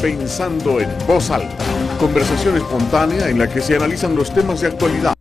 Pensando en voz alta. Conversación espontánea en la que se analizan los temas de actualidad.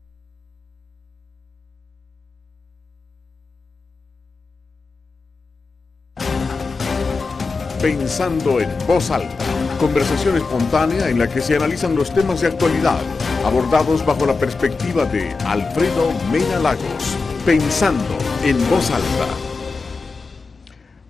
Pensando en voz alta. Conversación espontánea en la que se analizan los temas de actualidad, abordados bajo la perspectiva de Alfredo Mena Lagos. Pensando en voz alta.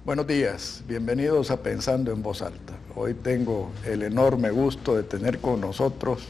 Buenos días, bienvenidos a Pensando en Voz Alta. Hoy tengo el enorme gusto de tener con nosotros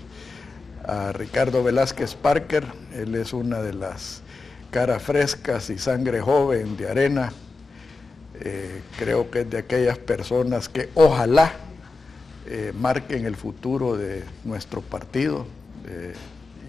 a Ricardo Velázquez Parker. Él es una de las caras frescas y sangre joven de Arena. Eh, creo que es de aquellas personas que ojalá eh, marquen el futuro de nuestro partido eh,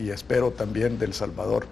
y espero también del Salvador.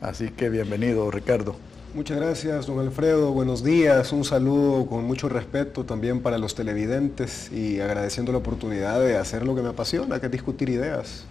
Así que bienvenido, Ricardo. Muchas gracias, don Alfredo. Buenos días. Un saludo con mucho respeto también para los televidentes y agradeciendo la oportunidad de hacer lo que me apasiona, que es discutir ideas.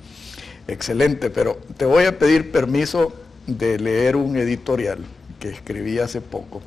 Excelente, pero te voy a pedir permiso de leer un editorial que escribí hace poco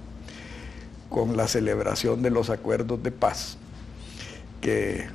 con la celebración de los acuerdos de paz, que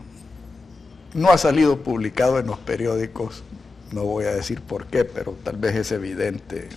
no ha salido publicado en los periódicos, no voy a decir por qué, pero tal vez es evidente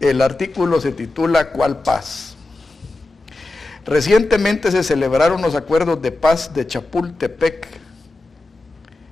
el artículo se titula ¿Cuál paz? Recientemente se celebraron los acuerdos de paz de Chapultepec,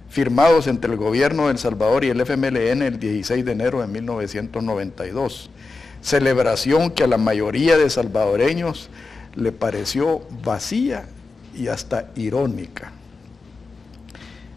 firmados entre el gobierno de El Salvador y el FMLN el 16 de enero de 1992. Celebración que a la mayoría de salvadoreños le pareció vacía y hasta irónica.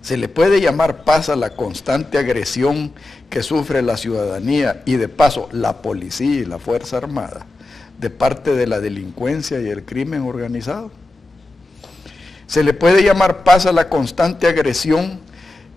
Se le puede llamar paz a la constante agresión que sufre la ciudadanía y de paso la policía y la Fuerza Armada de parte de la delincuencia y el crimen organizado. Se le puede llamar paz a la constante agresión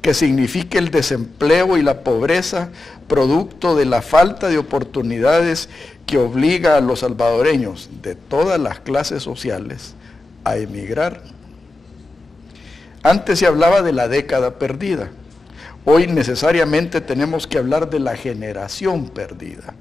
que signifique el desempleo y la pobreza producto de la falta de oportunidades que obliga a los salvadoreños de todas las clases sociales a emigrar antes se hablaba de la década perdida. Hoy necesariamente tenemos que hablar de la generación perdida,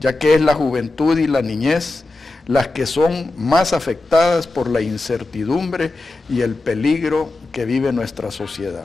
ya que es la juventud y la niñez las que son más afectadas por la incertidumbre y el peligro que vive nuestra sociedad.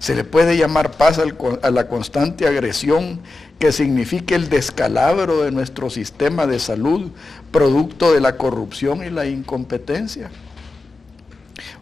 Se le puede llamar paz a la constante agresión que signifique el descalabro de nuestro sistema de salud, producto de la corrupción y la incompetencia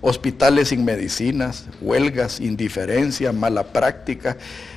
hospitales sin medicinas, huelgas, indiferencia, mala práctica.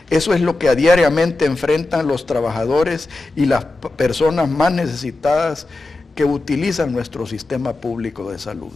Eso es lo que a diariamente enfrentan los trabajadores y las personas más necesitadas que utilizan nuestro sistema público de salud.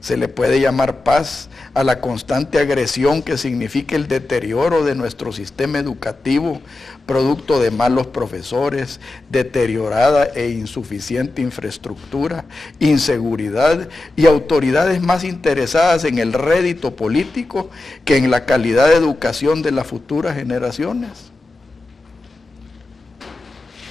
Se le puede llamar paz a la constante agresión que significa el deterioro de nuestro sistema educativo, producto de malos profesores, deteriorada e insuficiente infraestructura, inseguridad y autoridades más interesadas en el rédito político que en la calidad de educación de las futuras generaciones.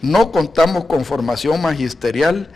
No contamos con formación magisterial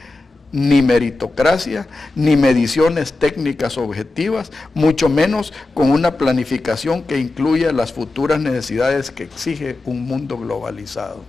ni meritocracia, ni mediciones técnicas objetivas, mucho menos con una planificación que incluya las futuras necesidades que exige un mundo globalizado.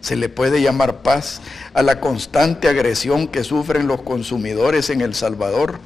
Se le puede llamar paz a la constante agresión que sufren los consumidores en El Salvador,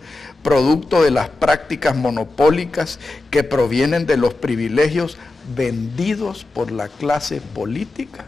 producto de las prácticas monopólicas que provienen de los privilegios vendidos por la clase política.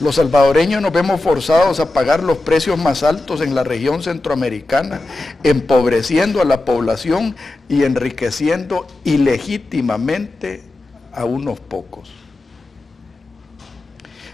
Los salvadoreños nos vemos forzados a pagar los precios más altos en la región centroamericana, empobreciendo a la población y enriqueciendo ilegítimamente a unos pocos.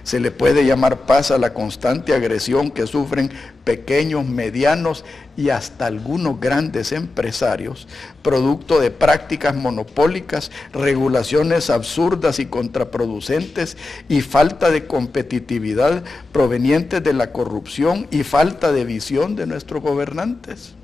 Se le puede llamar paz a la constante agresión que sufren pequeños, medianos y hasta algunos grandes empresarios, producto de prácticas monopólicas, regulaciones absurdas y contraproducentes y falta de competitividad provenientes de la corrupción y falta de visión de nuestros gobernantes.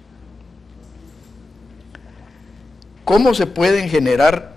¿Cómo se pueden generar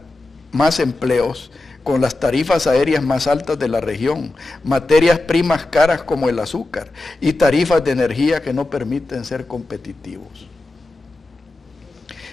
más empleos con las tarifas aéreas más altas de la región, materias primas caras como el azúcar y tarifas de energía que no permiten ser competitivos.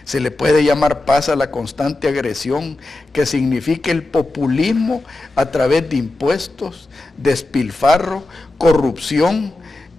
Se le puede llamar paz a la constante agresión que significa el populismo a través de impuestos, despilfarro, corrupción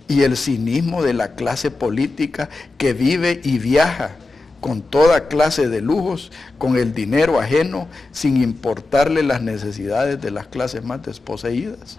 y el cinismo de la clase política que vive y viaja con toda clase de lujos, con el dinero ajeno, sin importarle las necesidades de las clases más desposeídas.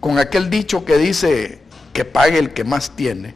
Con aquel dicho que dice que pague el que más tiene,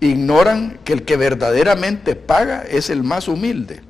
ignoran que el que verdaderamente paga es el más humilde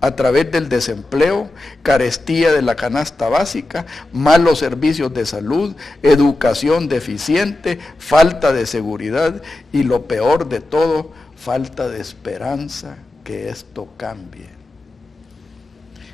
a través del desempleo, carestía de la canasta básica, malos servicios de salud, educación deficiente, falta de seguridad y lo peor de todo, falta de esperanza que esto cambie.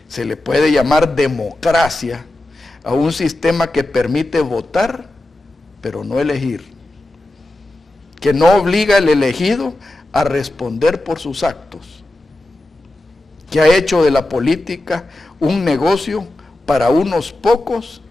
Se le puede llamar democracia a un sistema que permite votar, pero no elegir, que no obliga al elegido a responder por sus actos, que ha hecho de la política un negocio para unos pocos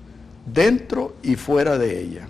dentro y fuera de ella,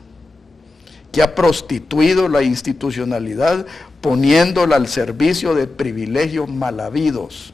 que ha prostituido la institucionalidad poniéndola al servicio de privilegios malhabidos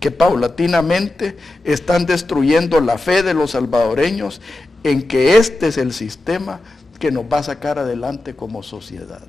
que paulatinamente están destruyendo la fe de los salvadoreños en que este es el sistema que nos va a sacar adelante como sociedad.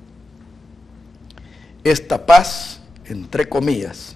Esta paz, entre comillas,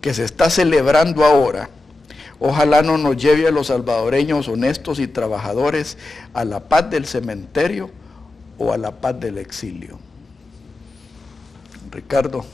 que se está celebrando ahora, ojalá no nos lleve a los salvadoreños honestos y trabajadores a la paz del cementerio o a la paz del exilio. Ricardo,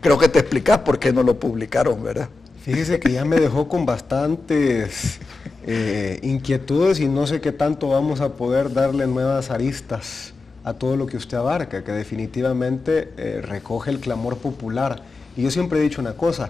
creo que te explicas por qué no lo publicaron, ¿verdad? Fíjese que ya me dejó con bastantes eh, inquietudes y no sé qué tanto vamos a poder darle nuevas aristas a todo lo que usted abarca, que definitivamente eh, recoge el clamor popular. Y yo siempre he dicho una cosa,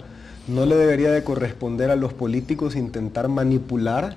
no le debería de corresponder a los políticos intentar manipular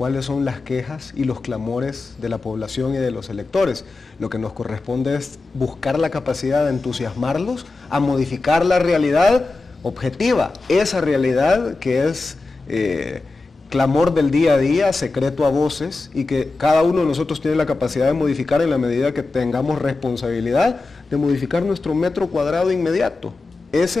cuáles son las quejas y los clamores de la población y de los electores. Lo que nos corresponde es buscar la capacidad de entusiasmarlos a modificar la realidad objetiva, esa realidad que es eh, clamor del día a día, secreto a voces, y que cada uno de nosotros tiene la capacidad de modificar en la medida que tengamos responsabilidad de modificar nuestro metro cuadrado inmediato. Esa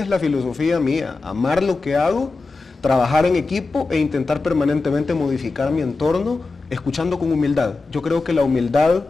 es la filosofía mía, amar lo que hago trabajar en equipo e intentar permanentemente modificar mi entorno, escuchando con humildad. Yo creo que la humildad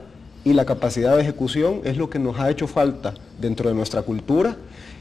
y la capacidad de ejecución es lo que nos ha hecho falta dentro de nuestra cultura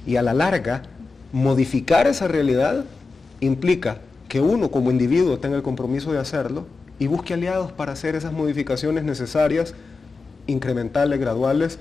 y a la larga modificar esa realidad implica que uno como individuo tenga el compromiso de hacerlo y busque aliados para hacer esas modificaciones necesarias, incrementales, graduales.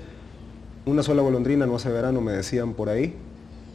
Una sola golondrina no hace verano, me decían por ahí,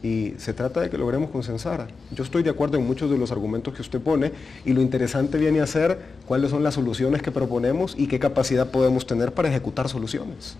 y se trata de que logremos consensar. Yo estoy de acuerdo en muchos de los argumentos que usted pone y lo interesante viene a ser cuáles son las soluciones que proponemos y qué capacidad podemos tener para ejecutar soluciones.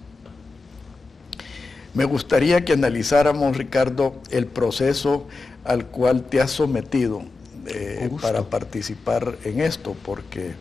Me gustaría que analizáramos, Ricardo, el proceso al cual te has sometido eh, para participar en esto, porque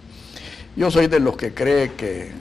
yo soy de los que cree que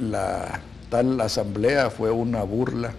la tal asamblea fue una burla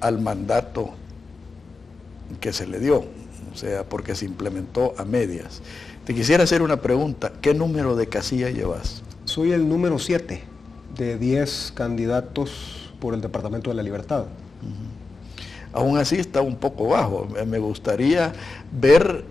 al mandato que se le dio, o sea, porque se implementó a medias. Te quisiera hacer una pregunta, ¿qué número de casilla llevas? Soy el número 7 de 10 candidatos por el Departamento de la Libertad. Aún así está un poco bajo. Me gustaría ver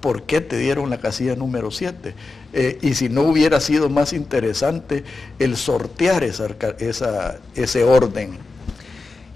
por qué te dieron la casilla número 7. Eh, y si no hubiera sido más interesante el sortear esa, ese orden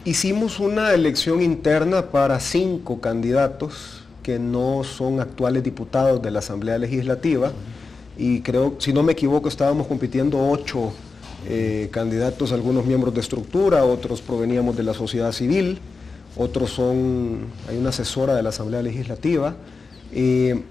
Hicimos una elección interna para cinco candidatos que no son actuales diputados de la Asamblea Legislativa y creo, si no me equivoco, estábamos compitiendo ocho eh, candidatos, algunos miembros de estructura, otros proveníamos de la sociedad civil, otros son, hay una asesora de la Asamblea Legislativa. Eh,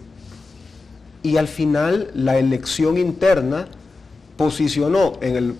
y al final la elección interna posicionó en el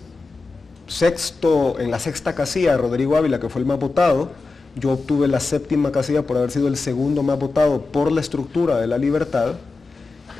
sexto, en la sexta casilla Rodrigo Ávila, que fue el más votado, yo obtuve la séptima casilla por haber sido el segundo más votado por la estructura de la libertad,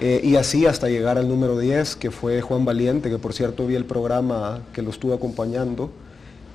eh, y así hasta llegar al número 10, que fue Juan Valiente, que por cierto vi el programa que lo estuvo acompañando.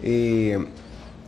Eh,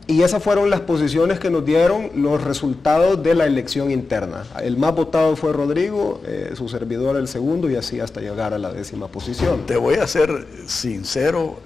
y esas fueron las posiciones que nos dieron los resultados de la elección interna. El más votado fue Rodrigo, eh, su servidor el segundo y así hasta llegar a la décima posición. Te voy a ser sincero,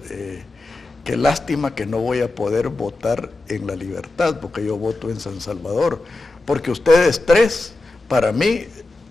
Qué lástima que no voy a poder votar en la libertad, porque yo voto en San Salvador. Porque ustedes tres, para mí,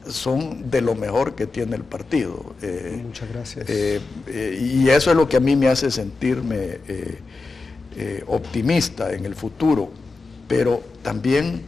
son de lo mejor que tiene el partido. Muchas gracias. y eso es lo que a mí me hace sentirme optimista en el futuro, pero también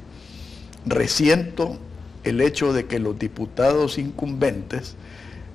resiento el hecho de que los diputados incumbentes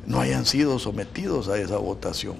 no hayan sido sometidos a esa votación,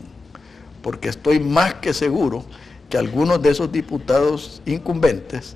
porque estoy más que seguro que algunos de esos diputados incumbentes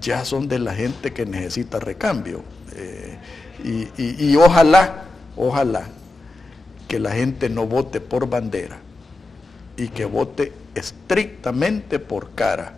ya son de la gente que necesita recambio. Eh, y, ojalá, ojalá que la gente no vote por bandera y que vote estrictamente por cara,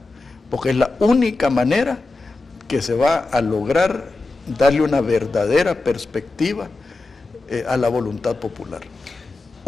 porque es la única manera que se va a lograr darle una verdadera perspectiva eh, a la voluntad popular.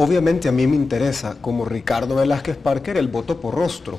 Obviamente a mí me interesa, como Ricardo Velázquez Parker, el voto por rostro,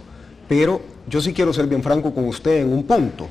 pero yo sí quiero ser bien franco con usted en un punto.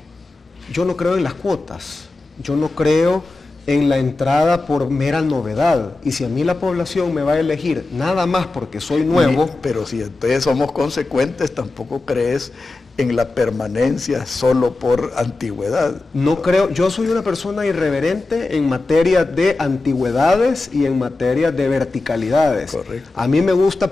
Yo no creo en las cuotas, yo no creo en la entrada por mera novedad. Y si a mí la población me va a elegir nada más porque soy nuevo... pero si entonces somos consecuentes, tampoco crees en la permanencia solo por antigüedad. No creo, yo soy una persona irreverente en materia de antigüedades y en materia de verticalidades. Correcto. A mí me gusta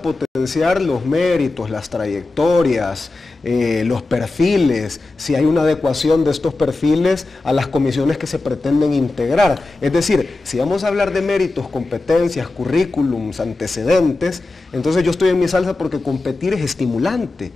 potenciar los méritos, las trayectorias, eh, los perfiles, si hay una adecuación de estos perfiles a las comisiones que se pretenden integrar. Es decir, si vamos a hablar de méritos, competencias, currículums, antecedentes, entonces yo estoy en mi salsa porque competir es estimulante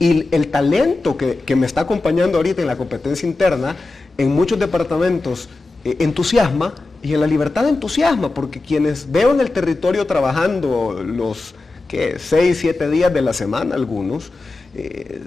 y el talento que, me está acompañando ahorita en la competencia interna, en muchos departamentos eh, entusiasma y en la libertad entusiasma, porque quienes veo en el territorio trabajando los que seis, siete días de la semana algunos, eh,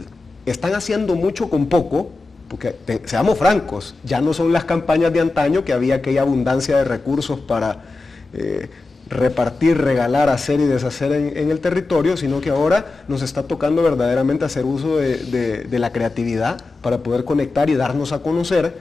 están haciendo mucho con poco, porque seamos francos, ya no son las campañas de antaño que había aquella abundancia de recursos para eh, repartir, regalar, hacer y deshacer en, el territorio, sino que ahora nos está tocando verdaderamente hacer uso de, la creatividad para poder conectar y darnos a conocer,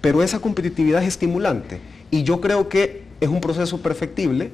pero esa competitividad es estimulante. Y yo creo que es un proceso perfectible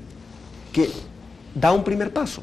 que da un primer paso.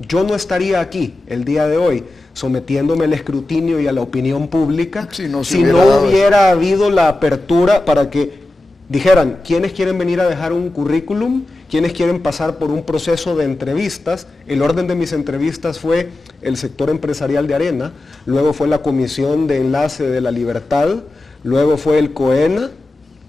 Yo no estaría aquí el día de hoy sometiéndome al escrutinio y a la opinión pública si no, hubiera habido la apertura para que dijeran quiénes quieren venir a dejar un currículum quienes quieren pasar por un proceso de entrevistas. El orden de mis entrevistas fue el sector empresarial de Arena, luego fue la Comisión de Enlace de la Libertad, luego fue el COENA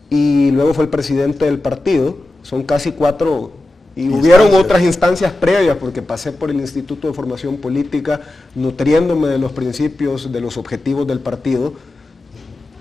y luego fue el presidente del partido. Son casi cuatro y hubieron otras instancias previas porque pasé por el Instituto de Formación Política nutriéndome de los principios, de los objetivos del partido.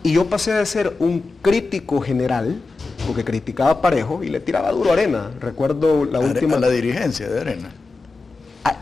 Y yo pasé de ser un crítico general porque criticaba parejo y le tiraba duro Arena. Recuerdo la última... la dirigencia de Arena.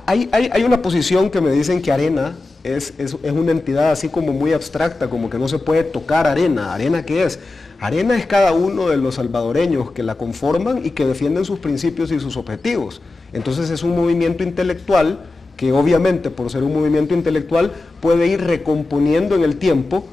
Hay, una posición que me dicen que Arena es, es, una entidad así como muy abstracta, como que no se puede tocar Arena. ¿Arena qué es? Arena es cada uno de los salvadoreños que la conforman y que defienden sus principios y sus objetivos. Entonces es un movimiento intelectual que obviamente por ser un movimiento intelectual puede ir recomponiendo en el tiempo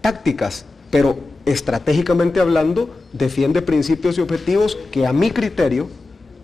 tácticas, pero estratégicamente hablando, defiende principios y objetivos que a mi criterio,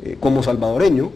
eh, como salvadoreño,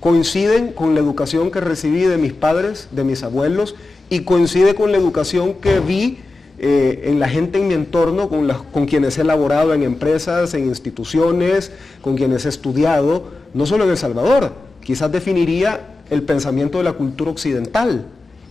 coinciden con la educación que recibí de mis padres, de mis abuelos, y coincide con la educación que vi eh, en la gente en mi entorno, con, con quienes he laborado en empresas, en instituciones, con quienes he estudiado, no solo en El Salvador, quizás definiría el pensamiento de la cultura occidental,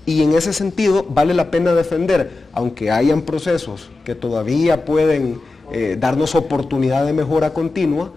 y en ese sentido vale la pena defender, aunque hayan procesos que todavía pueden eh, darnos oportunidad de mejora continua,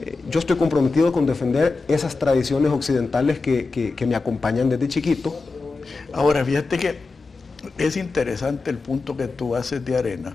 eh, yo estoy comprometido con defender esas tradiciones occidentales que, me acompañan desde chiquito. Ahora, fíjate que es interesante el punto que tú haces de arena,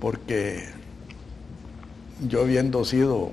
porque yo habiendo sido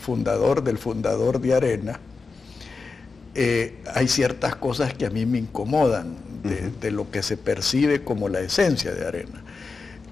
fundador del fundador de arena, eh, hay ciertas cosas que a mí me incomodan de, lo que se percibe como la esencia de arena.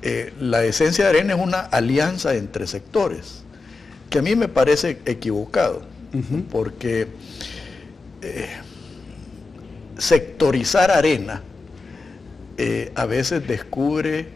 Eh, la esencia de arena es una alianza entre sectores, que a mí me parece equivocado, porque eh, sectorizar arena a veces descubre,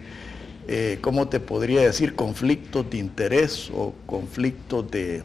¿cómo te podría decir?, conflictos de interés o conflictos de,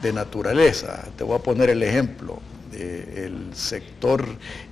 de naturaleza. Te voy a poner el ejemplo el sector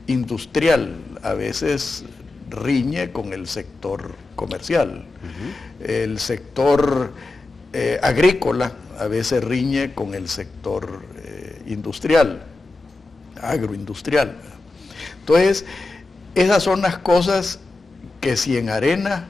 industrial a veces riñe con el sector comercial. El sector eh, agrícola a veces riñe con el sector eh, industrial, agroindustrial. Entonces, esas son las cosas que si en arena,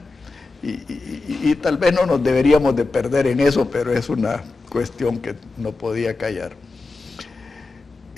y, tal vez no nos deberíamos de perder en eso, pero es una cuestión que no podía callar.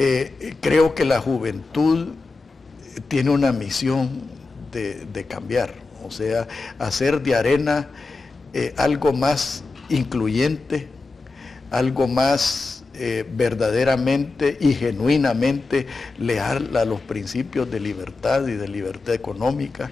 Eh, creo que la juventud tiene una misión de, cambiar, o sea, hacer de arena eh, algo más incluyente, algo más eh, verdaderamente y genuinamente leal a los principios de libertad y de libertad económica,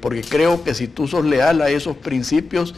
porque creo que si tú sos leal a esos principios,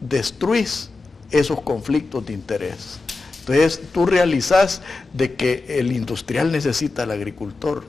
destruís esos conflictos de interés. Entonces tú realizás de que el industrial necesita al agricultor,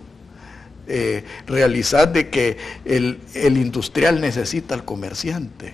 eh, de que el, industrial necesita al comerciante,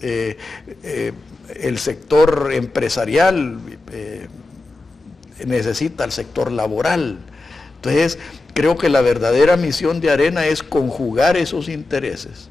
eh, eh, el sector empresarial necesita al sector laboral. Entonces, creo que la verdadera misión de Arena es conjugar esos intereses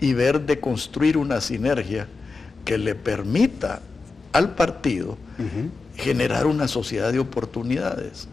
y ver de construir una sinergia que le permita al partido generar una sociedad de oportunidades.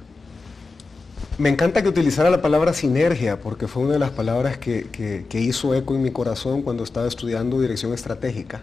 Me encanta que utilizara la palabra sinergia, porque fue una de las palabras que, hizo eco en mi corazón cuando estaba estudiando dirección estratégica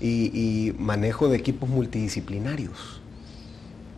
y, manejo de equipos multidisciplinarios.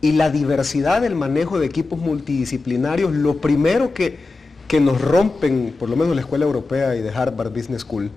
Y la diversidad del manejo de equipos multidisciplinarios, lo primero que, que nos rompen, por lo menos la Escuela Europea y de Harvard Business School,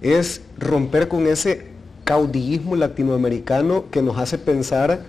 es romper con ese caudillismo latinoamericano que nos hace pensar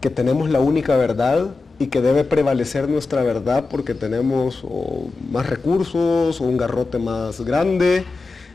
que tenemos la única verdad y que debe prevalecer nuestra verdad porque tenemos más recursos o un garrote más grande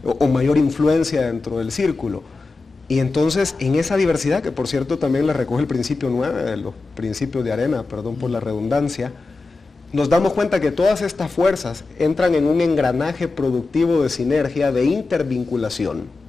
o, mayor influencia dentro del círculo. Y entonces en esa diversidad, que por cierto también la recoge el principio 9 de los principios de arena, perdón por la redundancia, nos damos cuenta que todas estas fuerzas entran en un engranaje productivo de sinergia, de intervinculación.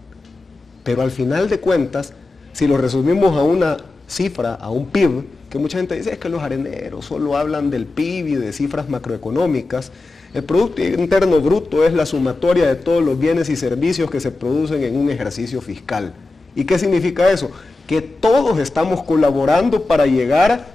Pero al final de cuentas, si lo resumimos a una cifra, a un PIB, que mucha gente dice es que los areneros solo hablan del PIB y de cifras macroeconómicas. El Producto Interno Bruto es la sumatoria de todos los bienes y servicios que se producen en un ejercicio fiscal. ¿Y qué significa eso? Que todos estamos colaborando para llegar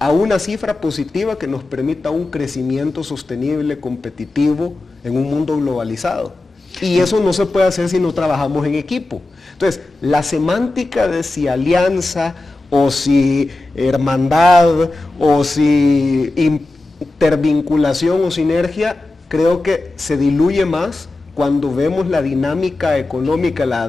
a una cifra positiva que nos permita un crecimiento sostenible, competitivo en un mundo globalizado. Y eso no se puede hacer si no trabajamos en equipo. Entonces, la semántica de si alianza o si hermandad, o si intervinculación o sinergia, creo que se diluye más cuando vemos la dinámica económica, la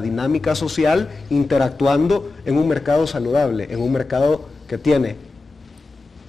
dinámica social interactuando en un mercado saludable, en un mercado que tiene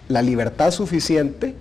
la libertad suficiente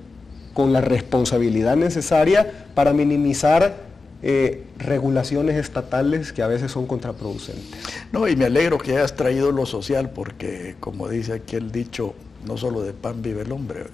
con la responsabilidad necesaria para minimizar eh, regulaciones estatales que a veces son contraproducentes. No, y me alegro que hayas traído lo social porque, como dice aquí el dicho, no solo de pan vive el hombre.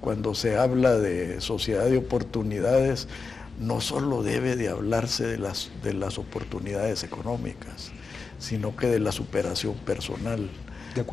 Cuando se habla de sociedad de oportunidades, no solo debe de hablarse de las, de las oportunidades económicas, sino que de la superación personal,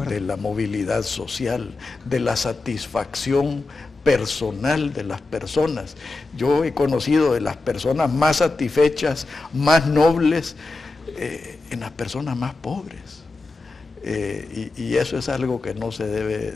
de la movilidad social, de la satisfacción personal de las personas. Yo he conocido de las personas más satisfechas, más nobles, eh, en las personas más pobres. Eh, y, y, eso es algo que no se debe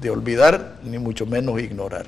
de olvidar, ni mucho menos ignorar.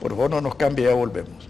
Por favor, no nos cambie, ya volvemos.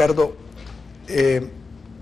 Ricardo, eh,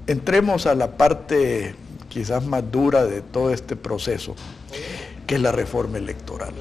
entremos a la parte quizás más dura de todo este proceso, que es la reforma electoral.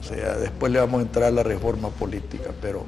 O sea, después le vamos a entrar a la reforma política, pero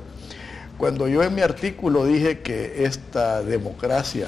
cuando yo en mi artículo dije que esta democracia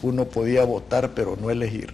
uno podía votar pero no elegir,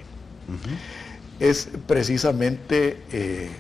es precisamente eh,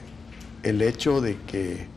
el hecho de que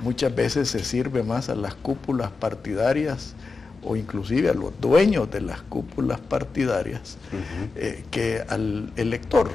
muchas veces se sirve más a las cúpulas partidarias o inclusive a los dueños de las cúpulas partidarias eh, que al elector.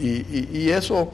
Y, eso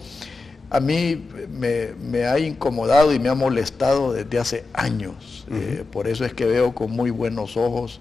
a mí me, ha incomodado y me ha molestado desde hace años. Eh, por eso es que veo con muy buenos ojos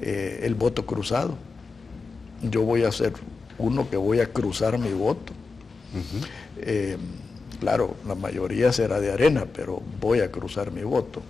eh, el voto cruzado. Yo voy a ser uno que voy a cruzar mi voto. claro, la mayoría será de arena, pero voy a cruzar mi voto.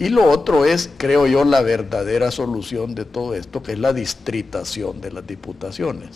Y lo otro es, creo yo, la verdadera solución de todo esto, que es la distritación de las diputaciones.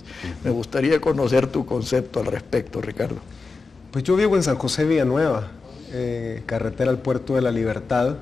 Me gustaría conocer tu concepto al respecto, Ricardo. Pues yo vivo en San José Villanueva, eh, carretera al puerto de la Libertad,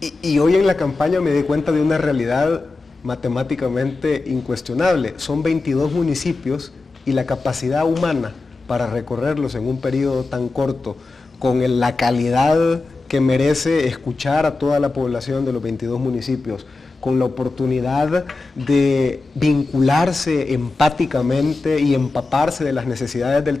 y, hoy en la campaña me di cuenta de una realidad matemáticamente incuestionable. Son 22 municipios y la capacidad humana para recorrerlos en un periodo tan corto, con la calidad que merece escuchar a toda la población de los 22 municipios con la oportunidad de vincularse empáticamente y empaparse de las necesidades del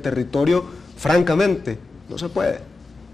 territorio, francamente, no se puede.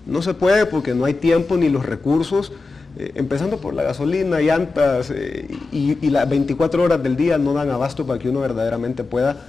No se puede porque no hay tiempo ni los recursos, eh, empezando por la gasolina, llantas eh, y, y las 24 horas del día no dan abasto para que uno verdaderamente pueda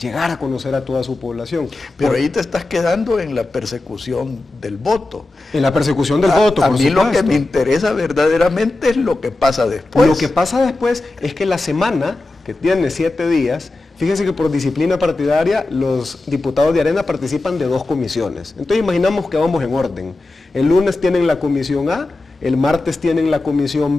llegar a conocer a toda su población. Pero ahí te estás quedando en la persecución del voto. En la persecución del voto. A mí lo que me interesa verdaderamente es lo que pasa después. Lo que pasa después es que la semana, que tiene siete días, fíjense que por disciplina partidaria los diputados de Arena participan de dos comisiones. Entonces imaginamos que vamos en orden. El lunes tienen la comisión A, el martes tienen la comisión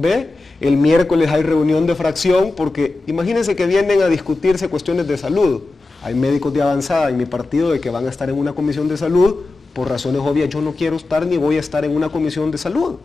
B, el miércoles hay reunión de fracción, porque imagínense que vienen a discutirse cuestiones de salud hay médicos de avanzada en mi partido de que van a estar en una comisión de salud, por razones obvias yo no quiero estar ni voy a estar en una comisión de salud.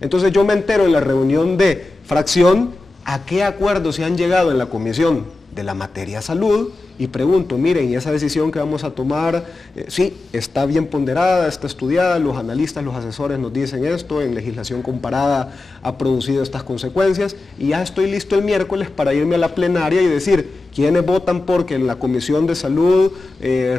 Entonces yo me entero en la reunión de fracción a qué acuerdos se han llegado en la comisión de la materia salud y pregunto, miren, ¿y esa decisión que vamos a tomar, eh, sí, está bien ponderada, está estudiada, los analistas, los asesores nos dicen esto, en legislación comparada ha producido estas consecuencias, y ya estoy listo el miércoles para irme a la plenaria y decir, ¿quiénes votan porque en la Comisión de Salud eh,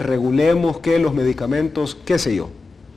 regulemos que los medicamentos, qué sé yo?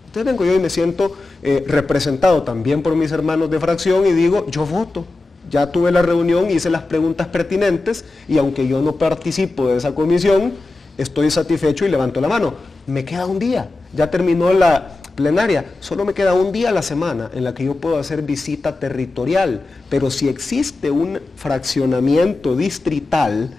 Entonces vengo yo y me siento eh, representado también por mis hermanos de fracción y digo, yo voto ya tuve la reunión, hice las preguntas pertinentes y aunque yo no participo de esa comisión, estoy satisfecho y levanto la mano. Me queda un día, ya terminó la plenaria, solo me queda un día a la semana en la que yo puedo hacer visita territorial, pero si existe un fraccionamiento distrital,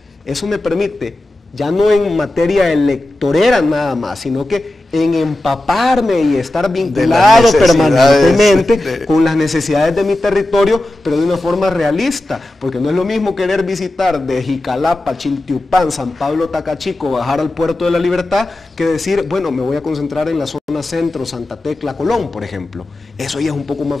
eso me permite, ya no en materia electorera nada más, sino que en empaparme y estar vinculado permanentemente con las necesidades de mi territorio, pero de una forma realista, porque no es lo mismo querer visitar de Jicalapa, Chiltiupán, San Pablo, Tacachico, bajar al puerto de la Libertad, que decir, bueno, me voy a concentrar en la zona centro, Santa Tecla, Colón, por ejemplo. Eso ya es un poco más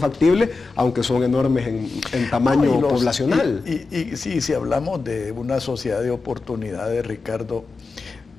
factible, aunque son enormes en, tamaño poblacional. Y, y sí, si hablamos de una sociedad de oportunidades, Ricardo,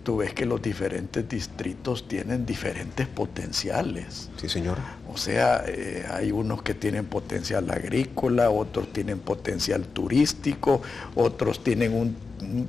tú ves que los diferentes distritos tienen diferentes potenciales. Sí, señor. O sea, eh, hay unos que tienen potencial agrícola, otros tienen potencial turístico, otros tienen un,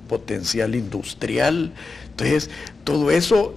potencial industrial. Entonces, todo eso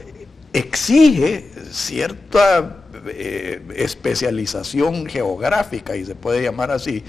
exige cierta eh, especialización geográfica, y se puede llamar así,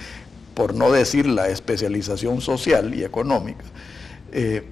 por no decir la especialización social y económica. Eh,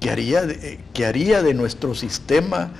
que haría, de, que haría de nuestro sistema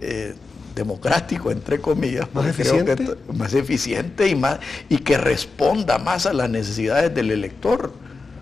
eh, democrático, entre comillas, más eficiente, más eficiente y, más, y que responda más a las necesidades del elector.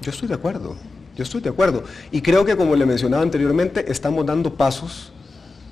Yo estoy de acuerdo, yo estoy de acuerdo. Y creo que como le mencionaba anteriormente, estamos dando pasos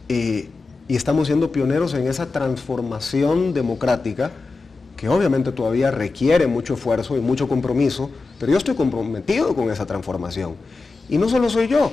eh, y estamos siendo pioneros en esa transformación democrática que obviamente todavía requiere mucho esfuerzo y mucho compromiso, pero yo estoy comprometido con esa transformación. Y no solo soy yo,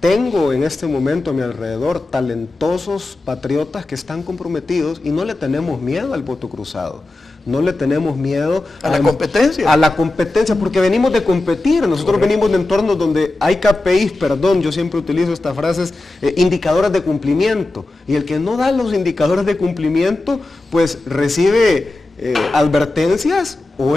tengo en este momento a mi alrededor talentosos patriotas que están comprometidos y no le tenemos miedo al voto cruzado. No le tenemos miedo a, la competencia. A la competencia, porque venimos de competir. Nosotros venimos de entornos donde hay KPIs, perdón, yo siempre utilizo estas frases, eh, indicadores de cumplimiento. Y el que no da los indicadores de cumplimiento, pues recibe eh, advertencias o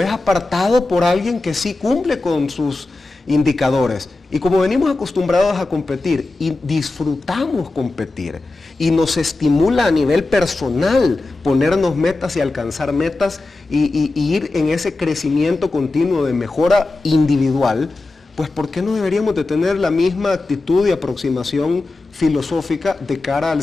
es apartado por alguien que sí cumple con sus indicadores. Y como venimos acostumbrados a competir y disfrutamos competir y nos estimula a nivel personal ponernos metas y alcanzar metas y, ir en ese crecimiento continuo de mejora individual, pues ¿por qué no deberíamos de tener la misma actitud y aproximación filosófica de cara al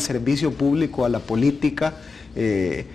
servicio público, a la política, eh,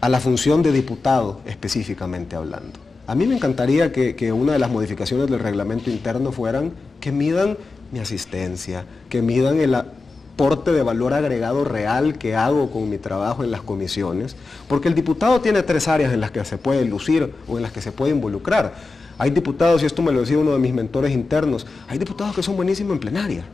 a la función de diputado específicamente hablando? A mí me encantaría que, una de las modificaciones del reglamento interno fueran que midan mi asistencia, que midan el aporte de valor agregado real que hago con mi trabajo en las comisiones, porque el diputado tiene tres áreas en las que se puede lucir o en las que se puede involucrar. Hay diputados, y esto me lo decía uno de mis mentores internos, hay diputados que son buenísimos en plenaria,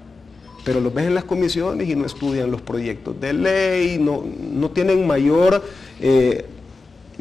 pero los ves en las comisiones y no estudian los proyectos de ley, no, no tienen mayor eh,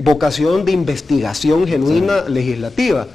vocación de investigación genuina legislativa.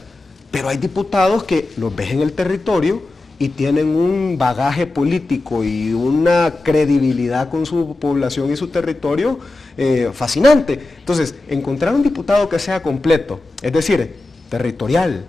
Pero hay diputados que los ves en el territorio y tienen un bagaje político y una credibilidad con su población y su territorio eh, fascinante. Entonces, encontrar un diputado que sea completo, es decir, territorial,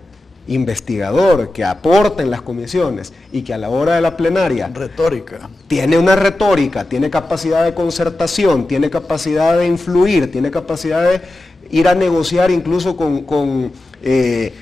investigador, que aporta en las comisiones y que a la hora de la plenaria... Retórica. Tiene una retórica, tiene capacidad de concertación, tiene capacidad de influir, tiene capacidad de ir a negociar incluso con... Con, eh,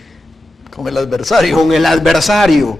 con el adversario. Con el adversario.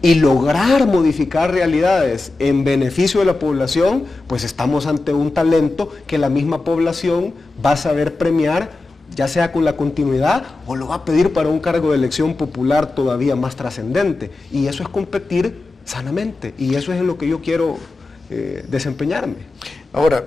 Y lograr modificar realidades en beneficio de la población, pues estamos ante un talento que la misma población va a saber premiar ya sea con la continuidad o lo va a pedir para un cargo de elección popular todavía más trascendente. Y eso es competir sanamente. Y eso es en lo que yo quiero eh, desempeñarme. Ahora,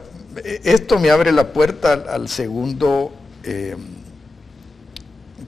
esto me abre la puerta al, segundo eh,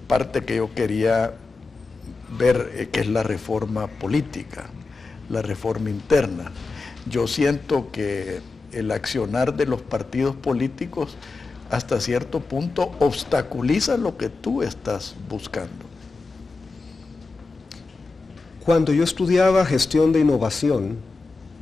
parte que yo quería ver, eh, que es la reforma política, la reforma interna. Yo siento que el accionar de los partidos políticos hasta cierto punto obstaculiza lo que tú estás buscando. Cuando yo estudiaba gestión de innovación,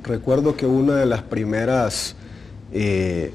recuerdo que una de las primeras, eh,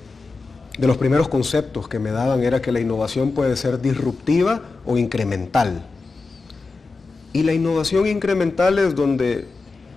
de los primeros conceptos que me daban era que la innovación puede ser disruptiva o incremental. Y la innovación incremental es donde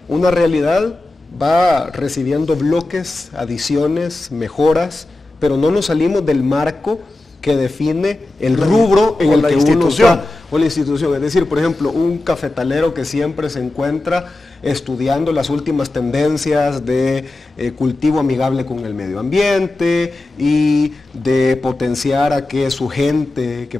una realidad va recibiendo bloques, adiciones, mejoras, pero no nos salimos del marco que define el rubro en el que institución. uno o la institución. Es decir, por ejemplo, un cafetalero que siempre se encuentra estudiando las últimas tendencias de eh, cultivo amigable con el medio ambiente y de potenciar a que su gente que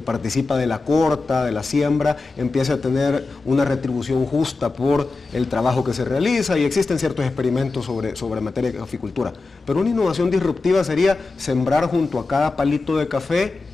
participa de la corta, de la siembra, empiece a tener una retribución justa por el trabajo que se realiza y existen ciertos experimentos sobre, sobre materia de caficultura. Pero una innovación disruptiva sería sembrar junto a cada palito de café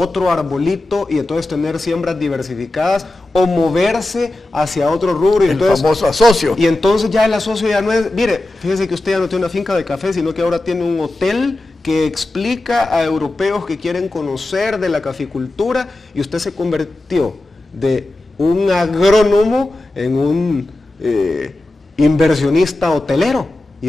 otro arbolito y entonces tener siembras diversificadas o moverse hacia otro rubro. Y el famoso asocio. Y entonces ya el asocio ya no es, mire, fíjese que usted ya no tiene una finca de café, sino que ahora tiene un hotel que explica a europeos que quieren conocer de la caficultura y usted se convirtió de un agrónomo en un eh, inversionista hotelero. Y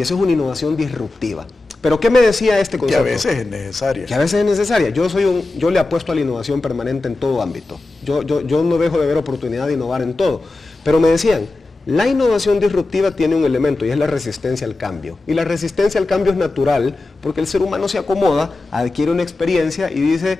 eso es una innovación disruptiva. Pero ¿qué me decía este concepto? Que a veces es necesaria. Que a veces es necesaria. Yo, soy un, yo le apuesto a la innovación permanente en todo ámbito. Yo, yo, yo no dejo de ver oportunidad de innovar en todo. Pero me decían, la innovación disruptiva tiene un elemento y es la resistencia al cambio. Y la resistencia al cambio es natural porque el ser humano se acomoda, adquiere una experiencia y dice,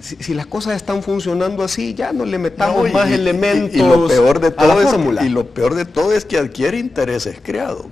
si, las cosas están funcionando así, ya no le metamos más elementos y, lo peor de todo Es, y lo peor de todo es que adquiere intereses creados.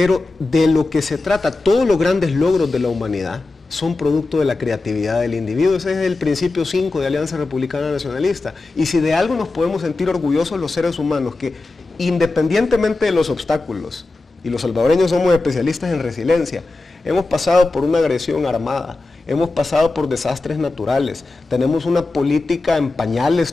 Pero de lo que se trata, todos los grandes logros de la humanidad son producto de la creatividad del individuo. Ese es el principio 5 de Alianza Republicana Nacionalista. Y si de algo nos podemos sentir orgullosos los seres humanos, que independientemente de los obstáculos, y los salvadoreños somos especialistas en resiliencia, hemos pasado por una agresión armada, hemos pasado por desastres naturales, tenemos una política en pañales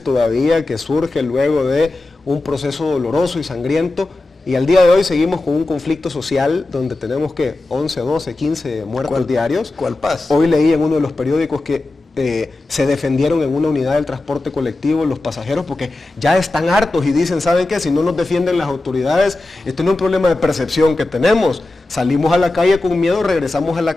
todavía que surge luego de un proceso doloroso y sangriento y al día de hoy seguimos con un conflicto social donde tenemos que 11, 12, 15 muertos diarios. ¿Cuál paz? Hoy leí en uno de los periódicos que eh, se defendieron en una unidad del transporte colectivo los pasajeros porque ya están hartos y dicen, ¿saben qué? Si no nos defienden las autoridades, esto no es un problema de percepción que tenemos. Salimos a la calle con miedo, regresamos a la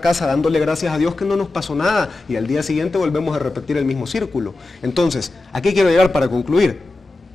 casa dándole gracias a Dios que no nos pasó nada y al día siguiente volvemos a repetir el mismo círculo. Entonces, ¿a qué quiero llegar para concluir?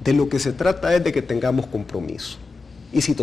De lo que se trata es de que tengamos compromiso. Y si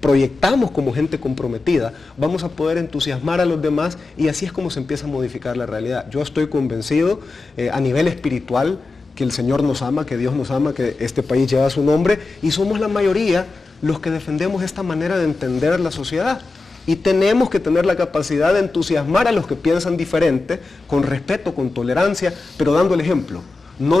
proyectamos como gente comprometida, vamos a poder entusiasmar a los demás y así es como se empieza a modificar la realidad. Yo estoy convencido eh, a nivel espiritual que el Señor nos ama, que Dios nos ama, que este país lleva su nombre y somos la mayoría los que defendemos esta manera de entender la sociedad. Y tenemos que tener la capacidad de entusiasmar a los que piensan diferente, con respeto, con tolerancia, pero dando el ejemplo, no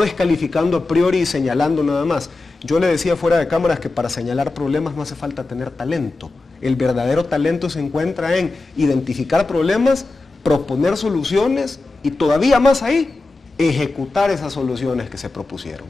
descalificando a priori y señalando nada más. Yo le decía fuera de cámaras que para señalar problemas no hace falta tener talento. El verdadero talento se encuentra en identificar problemas, proponer soluciones y todavía más ahí, ejecutar esas soluciones que se propusieron.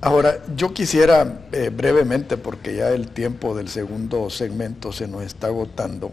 Ahora, yo quisiera eh, brevemente, porque ya el tiempo del segundo segmento se nos está agotando,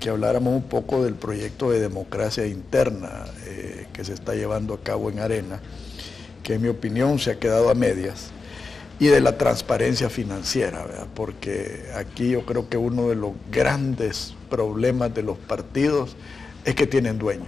que habláramos un poco del proyecto de democracia interna eh, que se está llevando a cabo en Arena, que en mi opinión se ha quedado a medias y de la transparencia financiera, porque aquí yo creo que uno de los grandes problemas de los partidos es que tienen dueño.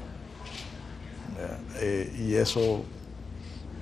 Eh, y eso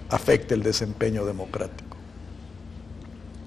afecta el desempeño democrático.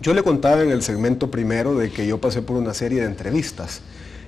Yo le contaba en el segmento primero de que yo pasé por una serie de entrevistas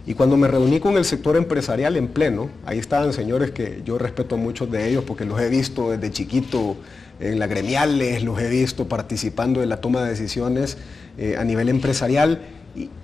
y cuando me reuní con el sector empresarial en pleno, ahí estaban señores que yo respeto a muchos de ellos porque los he visto desde chiquito en las gremiales, los he visto participando en la toma de decisiones eh, a nivel empresarial.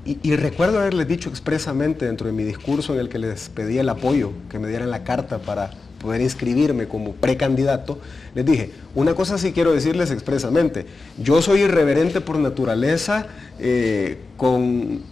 Y, recuerdo haberles dicho expresamente dentro de mi discurso en el que les pedí el apoyo, que me dieran la carta para poder inscribirme como precandidato, les dije, una cosa sí quiero decirles expresamente, yo soy irreverente por naturaleza, eh, con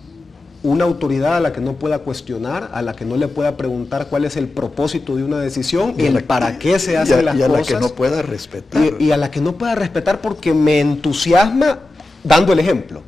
una autoridad a la que no pueda cuestionar, a la que no le pueda preguntar cuál es el propósito de una decisión y el para qué se hacen las cosas. Y a la que no pueda respetar. Y, a la que no pueda respetar porque me entusiasma dando el ejemplo.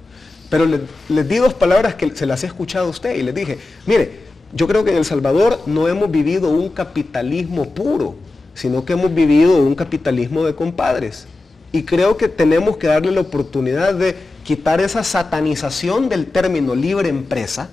Pero les di dos palabras que se las he escuchado a usted y les dije, mire, yo creo que en El Salvador no hemos vivido un capitalismo puro, sino que hemos vivido un capitalismo de compadres. Y creo que tenemos que darle la oportunidad de quitar esa satanización del término libre empresa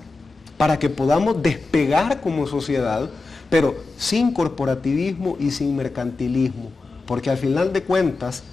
para que podamos despegar como sociedad, pero sin corporativismo y sin mercantilismo, porque al final de cuentas,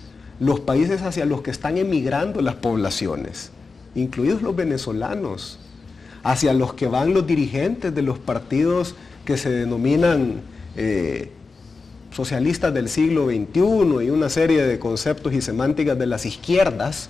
los países hacia los que están emigrando las poblaciones, incluidos los venezolanos, hacia los que van los dirigentes de los partidos que se denominan eh, socialistas del siglo XXI y una serie de conceptos y semánticas de las izquierdas,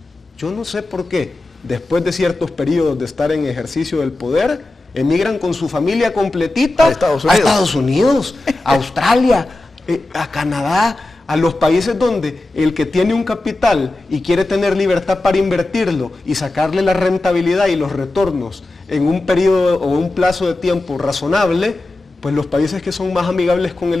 yo no sé por qué, después de ciertos periodos de estar en ejercicio del poder, emigran con su familia completita a Estados Unidos, a, Australia, eh, a Canadá, a los países donde el que tiene un capital y quiere tener libertad para invertirlo y sacarle la rentabilidad y los retornos en un periodo o un plazo de tiempo razonable, pues los países que son más amigables con el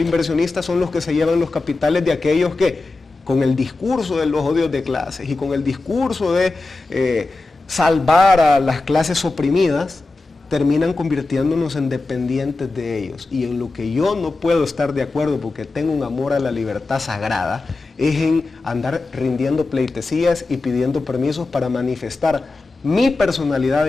inversionista son los que se llevan los capitales de aquellos que con el discurso de los odios de clases y con el discurso de eh, salvar a las clases oprimidas, terminan convirtiéndonos en dependientes de ellos. Y en lo que yo no puedo estar de acuerdo porque tengo un amor a la libertad sagrada, es en andar rindiendo pleitesías y pidiendo permisos para manifestar mi personalidad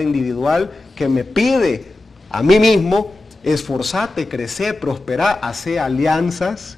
individual que me pide a mí mismo esforzarte, crecer, prosperar, hacer alianzas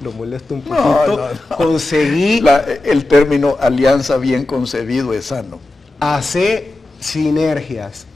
lo molesto un poquito, conseguí... el término alianza bien concebido es sano. Hacer sinergias,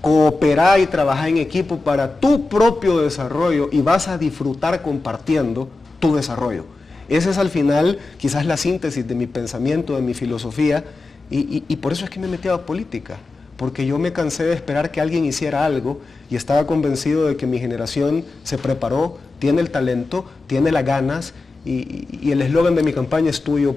cooperar y trabajar en equipo para tu propio desarrollo y vas a disfrutar compartiendo tu desarrollo. Esa es al final quizás la síntesis de mi pensamiento, de mi filosofía, y, y por eso es que me metí a la política, porque yo me cansé de esperar que alguien hiciera algo y estaba convencido de que mi generación se preparó, tiene el talento, tiene las ganas y, el eslogan de mi campaña es tú y yo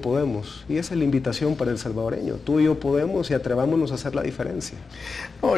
podemos. Y esa es la invitación para el salvadoreño. Tú y yo podemos y atrevámonos a hacer la diferencia.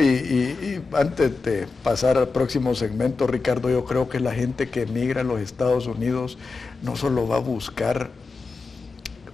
y, antes de pasar al próximo segmento, Ricardo, yo creo que la gente que emigra a los Estados Unidos no solo va a buscar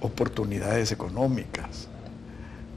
oportunidades económicas,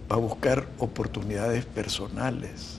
va a buscar oportunidades personales,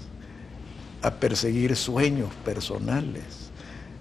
a perseguir sueños personales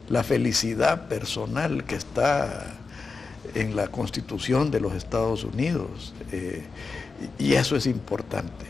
la felicidad personal que está en la constitución de los Estados Unidos. Eh, y eso es importante.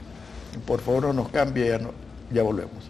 Por favor no nos cambie, ya, ya volvemos.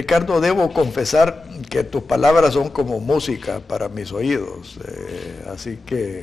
Ricardo, debo confesar que tus palabras son como música para mis oídos, eh, así que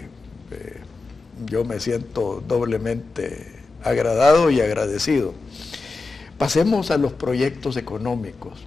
eh, yo me siento doblemente agradado y agradecido. Pasemos a los proyectos económicos.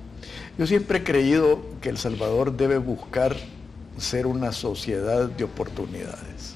Yo siempre he creído que El Salvador debe buscar ser una sociedad de oportunidades,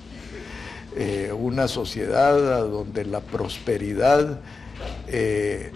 eh, una sociedad donde la prosperidad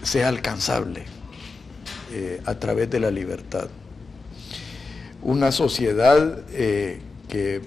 sea alcanzable eh, a través de la libertad. Una sociedad eh, que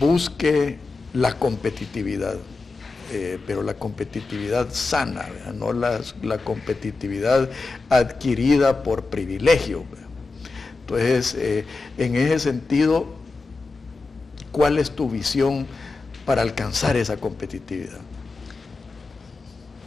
busque la competitividad, eh, pero la competitividad sana, no la, competitividad adquirida por privilegio. Entonces, en ese sentido, ¿cuál es tu visión para alcanzar esa competitividad?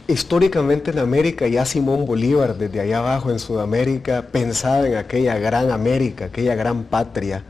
Históricamente en América, ya Simón Bolívar, desde allá abajo en Sudamérica, pensaba en aquella gran América, aquella gran patria.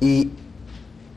Y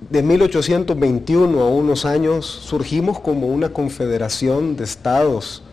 de 1821 a unos años surgimos como una confederación de estados.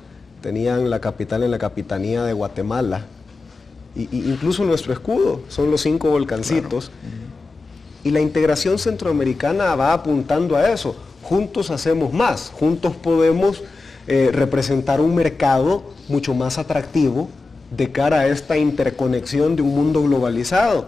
Tenían la capital en la capitanía de Guatemala. Y, incluso nuestro escudo son los cinco volcancitos. Y la integración centroamericana va apuntando a eso. Juntos hacemos más, juntos podemos eh, representar un mercado mucho más atractivo de cara a esta interconexión de un mundo globalizado.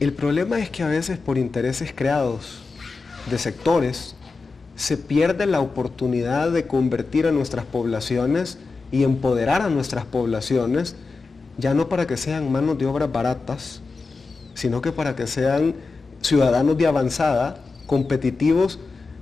El problema es que a veces por intereses creados de sectores se pierde la oportunidad de convertir a nuestras poblaciones y empoderar a nuestras poblaciones, ya no para que sean manos de obra baratas, sino que para que sean ciudadanos de avanzada, competitivos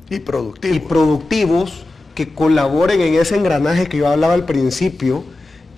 y productivos, y productivos que colaboren en ese engranaje que yo hablaba al principio,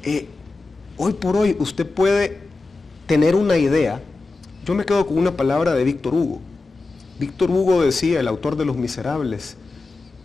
eh, hoy por hoy usted puede tener una idea. Yo me quedo con una palabra de Víctor Hugo. Víctor Hugo decía, el autor de Los Miserables,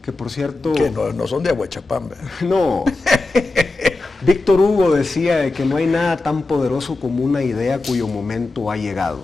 que por cierto... Que no, son de Aguachapán. No. Víctor Hugo decía que no hay nada tan poderoso como una idea cuyo momento ha llegado.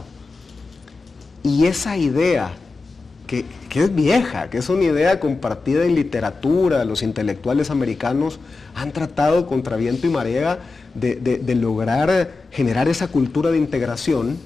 Y esa idea que, es vieja, que es una idea compartida en literatura, los intelectuales americanos han tratado contra viento y marea de, lograr generar esa cultura de integración.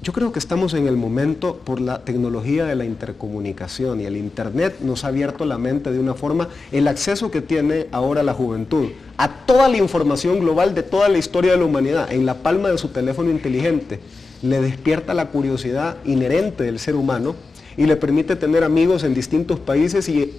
Yo creo que estamos en el momento por la tecnología de la intercomunicación y el Internet nos ha abierto la mente de una forma, el acceso que tiene ahora la juventud a toda la información global de toda la historia de la humanidad en la palma de su teléfono inteligente le despierta la curiosidad inherente del ser humano y le permite tener amigos en distintos países y,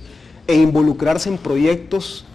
e involucrarse en proyectos.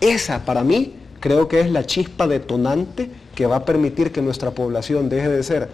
Esa para mí creo que es la chispa detonante que va a permitir que nuestra población deje de ser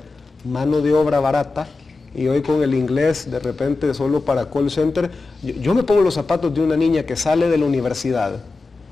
mano de obra barata y hoy con el inglés de repente solo para call center. Yo, me pongo los zapatos de una niña que sale de la universidad,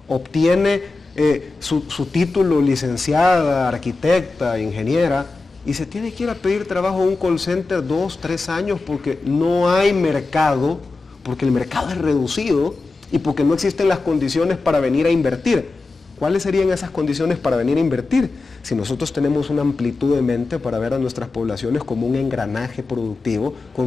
obtiene eh, su, su título licenciada, arquitecta, ingeniera, y se tiene que ir a pedir trabajo a un call center dos, tres años porque no hay mercado, porque el mercado es reducido y porque no existen las condiciones para venir a invertir. ¿Cuáles serían esas condiciones para venir a invertir? Si nosotros tenemos una amplitud de mente para ver a nuestras poblaciones como un engranaje productivo con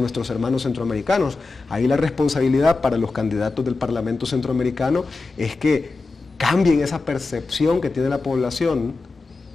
nuestros hermanos centroamericanos. Ahí la responsabilidad para los candidatos del Parlamento Centroamericano es que cambien esa percepción que tiene la población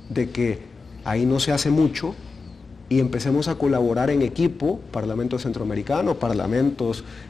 de que ahí no se hace mucho y empecemos a colaborar en equipo, parlamentos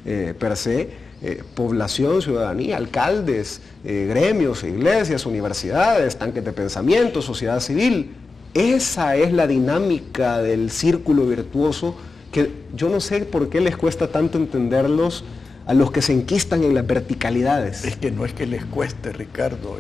eh, per se, eh, población, ciudadanía, alcaldes, eh, gremios, iglesias, universidades, tanques de pensamiento, sociedad civil. Esa es la dinámica del círculo virtuoso que yo no sé por qué les cuesta tanto entenderlos a los que se enquistan en las verticalidades. Es que no es que les cueste, Ricardo,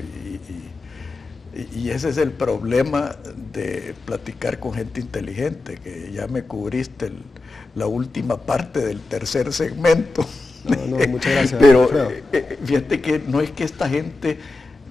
ese es el problema de platicar con gente inteligente, que ya me cubriste la última parte del tercer segmento. No, no, muchas gracias. Pero eh, eh, fíjate que no es que esta gente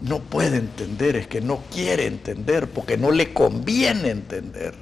no puede entender, es que no quiere entender, porque no le conviene entender.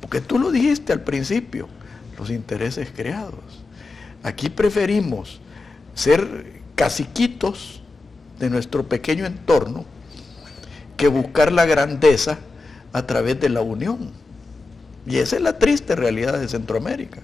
Porque tú lo dijiste al principio, los intereses creados. Aquí preferimos ser caciquitos de nuestro pequeño entorno que buscar la grandeza a través de la unión. Y esa es la triste realidad de Centroamérica.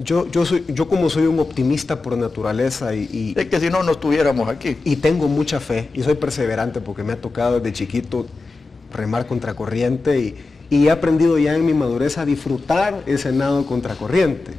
Yo, yo, soy, yo como soy un optimista por naturaleza y, Es que si no, no estuviéramos aquí. Y tengo mucha fe y soy perseverante porque me ha tocado desde chiquito remar contracorriente y, y he aprendido ya en mi madurez a disfrutar ese nado contracorriente.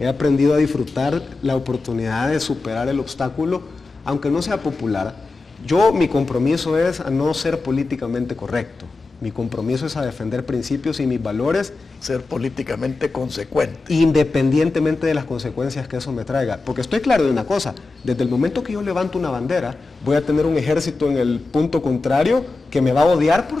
He aprendido a disfrutar la oportunidad de superar el obstáculo, aunque no sea popular. Yo, mi compromiso es a no ser políticamente correcto. Mi compromiso es a defender principios y mis valores. Ser políticamente consecuente. Independientemente de las consecuencias que eso me traiga. Porque estoy claro de una cosa, desde el momento que yo levanto una bandera, voy a tener un ejército en el punto contrario que me va a odiar por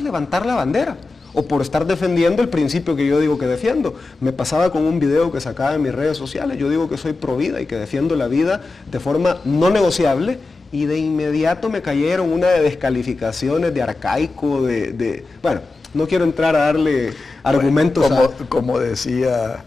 levantar la bandera o por estar defendiendo el principio que yo digo que defiendo. Me pasaba con un video que sacaba en mis redes sociales, yo digo que soy pro vida y que defiendo la vida de forma no negociable y de inmediato me cayeron una de descalificaciones de arcaico, de... bueno, no quiero entrar a darle argumentos como, como decía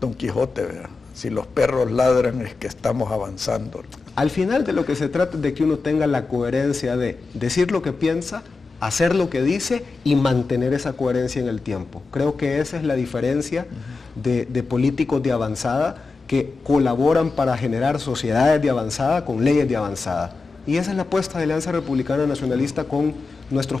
Don Quijote, si los perros ladran es que estamos avanzando. Al final de lo que se trata es de que uno tenga la coherencia de decir lo que piensa, hacer lo que dice y mantener esa coherencia en el tiempo. Creo que esa es la diferencia de, de políticos de avanzada que colaboran para generar sociedades de avanzada con leyes de avanzada. Y esa es la apuesta de Alianza Republicana Nacionalista con nuestros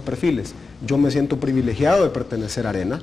perfiles. Yo me siento privilegiado de pertenecer a Arena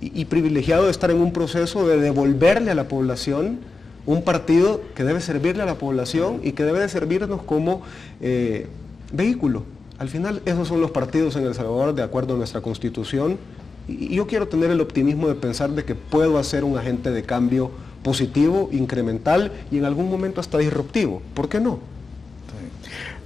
y, privilegiado de estar en un proceso de devolverle a la población un partido que debe servirle a la población y que debe de servirnos como eh, vehículo. Al final esos son los partidos en El Salvador de acuerdo a nuestra constitución y yo quiero tener el optimismo de pensar de que puedo hacer un agente de cambio positivo, incremental y en algún momento hasta disruptivo. ¿Por qué no?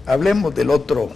Hablemos del otro,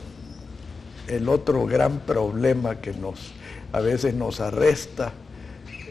el otro gran problema que nos, a veces nos arresta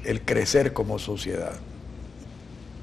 el crecer como sociedad,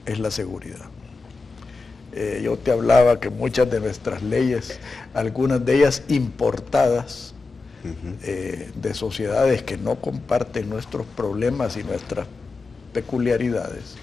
es la seguridad. Eh, yo te hablaba que muchas de nuestras leyes, algunas de ellas importadas, eh, de sociedades que no comparten nuestros problemas y nuestras peculiaridades,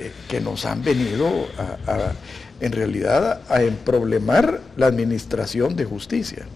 eh, que nos han venido a en realidad a emproblemar la administración de justicia.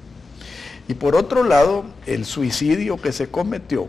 Y por otro lado, el suicidio que se cometió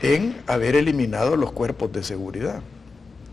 en haber eliminado los cuerpos de seguridad.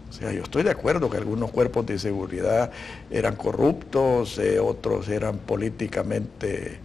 O sea, yo estoy de acuerdo que algunos cuerpos de seguridad eran corruptos, eh, otros eran políticamente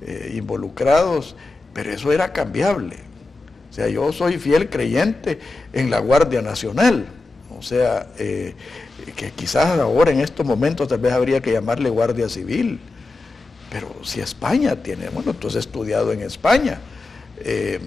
eh, involucrados, pero eso era cambiable. O sea, yo soy fiel creyente en la Guardia Nacional. O sea, eh, que quizás ahora en estos momentos tal vez habría que llamarle Guardia Civil, pero si España tiene, bueno, tú has estudiado en España, eh,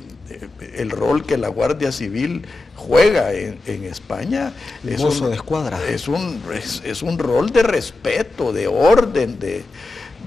el rol que la Guardia Civil juega en, España es un, de escuadra. Es, un, es, un rol de respeto, de orden, de,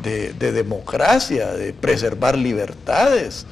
de, democracia, de preservar libertades.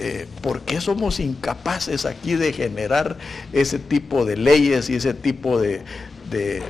Eh, ¿Por qué somos incapaces aquí de generar ese tipo de leyes y ese tipo de, de,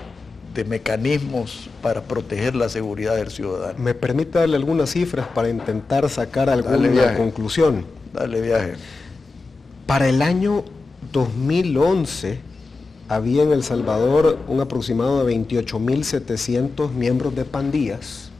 mecanismos para proteger la seguridad del ciudadano. ¿Me permite darle algunas cifras para intentar sacar alguna conclusión? Dale viaje. Para el año 2011 había en El Salvador un aproximado de 28.700 miembros de pandillas,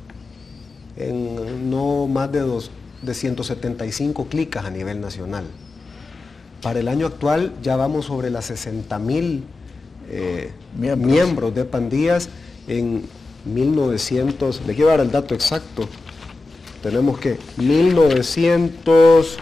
en no más de, dos, de 175 clicas a nivel nacional. Para el año actual ya vamos sobre las 60.000 eh, miembros. de pandillas en 1900, le quiero dar el dato exacto, tenemos que 1900,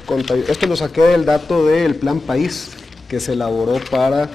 esto lo saqué del dato del Plan País que se elaboró para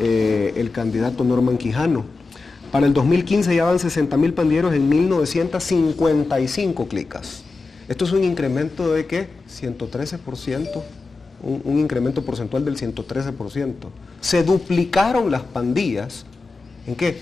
eh, el candidato Norman Quijano. Para el 2015 ya van 60 mil pandilleros en 1955 clicas. Esto es un incremento de qué? 113% un, incremento porcentual del 113%. Se duplicaron las pandillas, ¿en qué?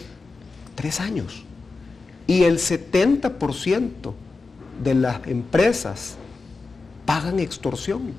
Tres años. Y el 70% de las empresas pagan extorsión.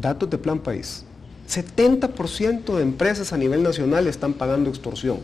Datos de Plan País. 70% de empresas a nivel nacional están pagando extorsión.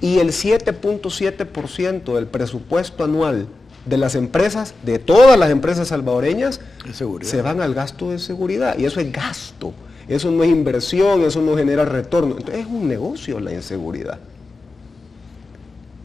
Y el 7.7% del presupuesto anual de las empresas, de todas las empresas salvadoreñas, se van al gasto de seguridad. Y eso es gasto, eso no es inversión, eso no genera retorno. Entonces es un negocio la inseguridad.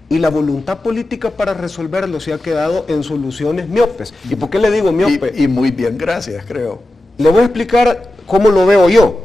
Y la voluntad política para resolverlo se ha quedado en soluciones miopes. ¿Y por qué le digo miope? Y, y muy bien, gracias, creo. Le voy a explicar cómo lo veo yo.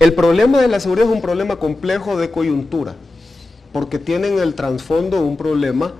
El problema de la seguridad es un problema complejo de coyuntura, porque tienen el trasfondo un problema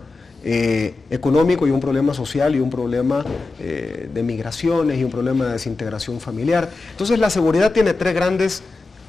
eh, económico y un problema social y un problema eh, de migraciones y un problema de desintegración familiar. Entonces la seguridad tiene tres grandes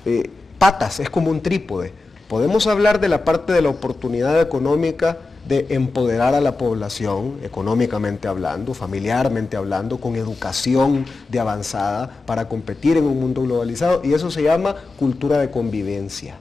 eh, patas, es como un trípode. Podemos hablar de la parte de la oportunidad económica de empoderar a la población, económicamente hablando, familiarmente hablando, con educación de avanzada para competir en un mundo globalizado y eso se llama cultura de convivencia.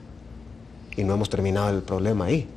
Y no hemos terminado el problema ahí.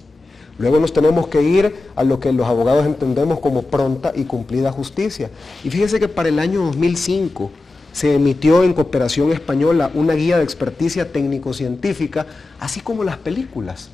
Luego nos tenemos que ir a lo que los abogados entendemos como pronta y cumplida justicia. Y fíjense que para el año 2005 se emitió en cooperación española una guía de experticia técnico-científica, así como las películas.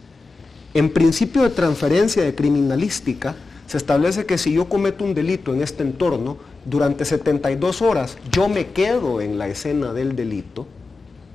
En principio de transferencia de criminalística, se establece que si yo cometo un delito en este entorno, durante 72 horas yo me quedo en la escena del delito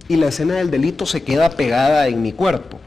y la escena del delito se queda pegada en mi cuerpo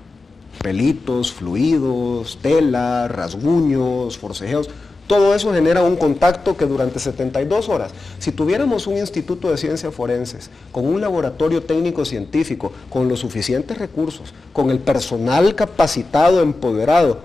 pelitos, fluidos, tela, rasguños, forcejeos. Todo eso genera un contacto que durante 72 horas, si tuviéramos un instituto de ciencias forenses, con un laboratorio técnico científico, con los suficientes recursos, con el personal capacitado, empoderado,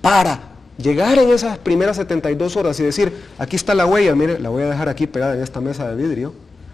para llegar en esas primeras 72 horas y decir, aquí está la huella, mire, la voy a dejar aquí pegada en esta mesa de vidrio,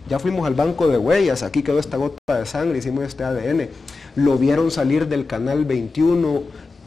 ya fuimos al banco de huellas, aquí quedó esta gota de sangre, hicimos este ADN, lo vieron salir del canal 21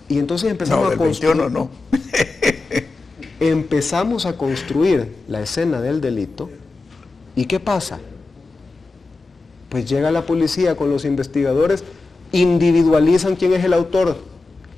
y entonces empezamos a construir. no. empezamos a construir la escena del delito y ¿qué pasa? Pues llega la policía con los investigadores, individualizan quién es el autor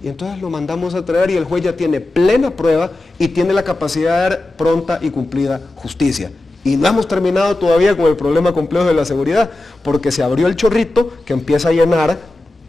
y entonces lo mandamos a traer y el juez ya tiene plena prueba y tiene la capacidad de dar pronta y cumplida justicia. Y no hemos terminado todavía con el problema complejo de la seguridad, porque se abrió el chorrito que empieza a llenar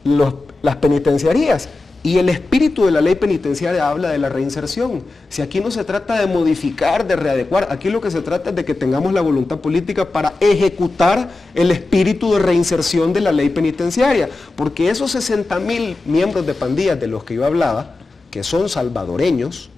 las penitenciarías. Y el espíritu de la ley penitenciaria habla de la reinserción. Si aquí no se trata de modificar, de readecuar, aquí lo que se trata es de que tengamos la voluntad política para ejecutar el espíritu de reinserción de la ley penitenciaria. Porque esos 60 mil miembros de pandillas de los que yo hablaba, que son salvadoreños,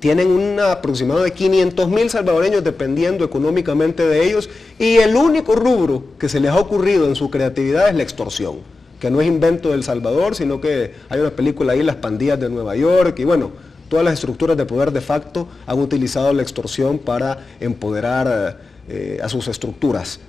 tienen un aproximado de 500 mil salvadoreños dependiendo económicamente de ellos y el único rubro que se les ha ocurrido en su creatividad es la extorsión que no es invento del Salvador, sino que hay una película ahí, Las pandillas de Nueva York, y bueno, todas las estructuras de poder de facto han utilizado la extorsión para empoderar eh, a sus estructuras.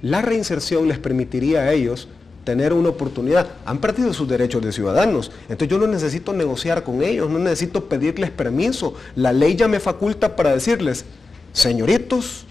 La reinserción les permitiría a ellos tener una oportunidad. Han perdido sus derechos de ciudadanos. Entonces yo no necesito negociar con ellos, no necesito pedirles permiso. La ley ya me faculta para decirles, señoritos,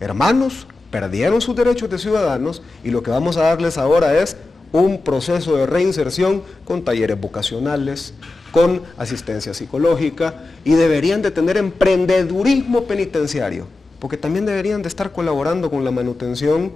hermanos, perdieron sus derechos de ciudadanos y lo que vamos a darles ahora es un proceso de reinserción con talleres vocacionales, con asistencia psicológica y deberían de tener emprendedurismo penitenciario, porque también deberían de estar colaborando con la manutención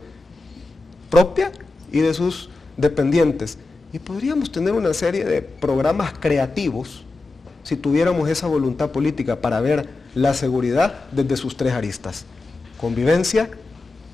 propia y de sus dependientes. Y podríamos tener una serie de programas creativos si tuviéramos esa voluntad política para ver la seguridad desde sus tres aristas. Convivencia,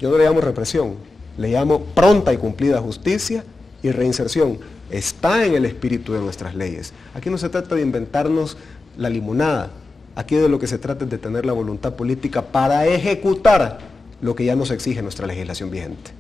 yo no le llamo represión, le llamo pronta y cumplida justicia, y reinserción está en el espíritu de nuestras leyes. Aquí no se trata de inventarnos la limonada, aquí de lo que se trata es de tener la voluntad política para ejecutar lo que ya nos exige nuestra legislación vigente.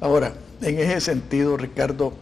Ahora, en ese sentido, Ricardo,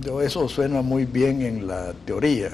yo eso suena muy bien en la teoría.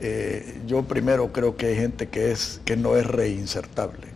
Eh, yo primero creo que hay gente que, es, que no es reinsertable.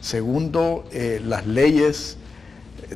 Segundo, eh, las leyes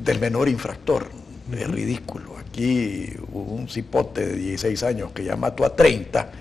del menor infractor. Es ridículo. Aquí un cipote de 16 años que ya mató a 30,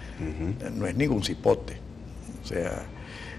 no es ningún cipote. O sea,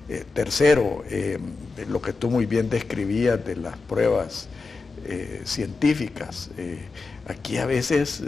eh, tercero, eh, lo que tú muy bien describías de las pruebas eh, científicas. aquí a veces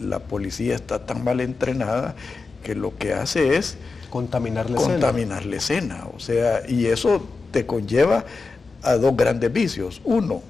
la policía está tan mal entrenada que lo que hace es contaminar la contaminar la escena. O sea, y eso te conlleva a dos grandes vicios. Uno,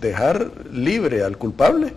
dejar libre al culpable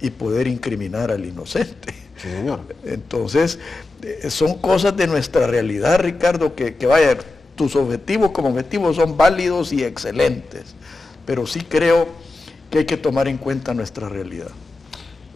y poder incriminar al inocente. señor. Entonces, eh, son cosas de nuestra realidad, Ricardo, que, que vaya, tus objetivos como objetivos son válidos y excelentes, pero sí creo que hay que tomar en cuenta nuestra realidad.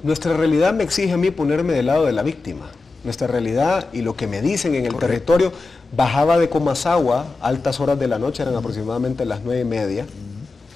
Nuestra realidad me exige a mí ponerme del lado de la víctima. Nuestra realidad y lo que me dicen en el territorio, bajaba de Comasagua, altas horas de la noche, eran aproximadamente las nueve y media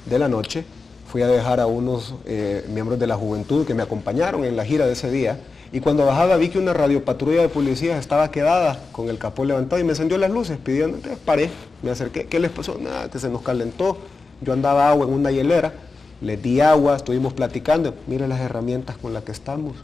de la noche, fui a dejar a unos eh, miembros de la juventud que me acompañaron en la gira de ese día Y cuando bajaba vi que una radiopatrulla de policías estaba quedada con el capó levantado y me encendió las luces pidiendo, entonces paré, me acerqué, ¿qué les pasó? Nada, que se nos calentó. Yo andaba agua en una hielera, les di agua, estuvimos platicando, mire las herramientas con las que estamos.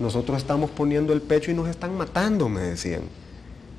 Nosotros estamos poniendo el pecho y nos están matando, me decían.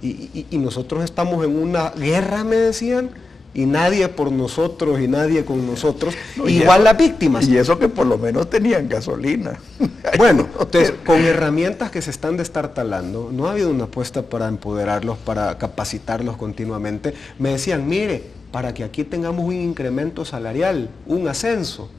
Y, y nosotros estamos en una guerra, me decían, y nadie por nosotros y nadie con nosotros, igual las víctimas. Y eso que por lo menos tenían gasolina. Bueno, entonces, con herramientas que se están destartalando, no ha habido una apuesta para empoderarlos, para capacitarlos continuamente. Me decían, mire, para que aquí tengamos un incremento salarial, un ascenso,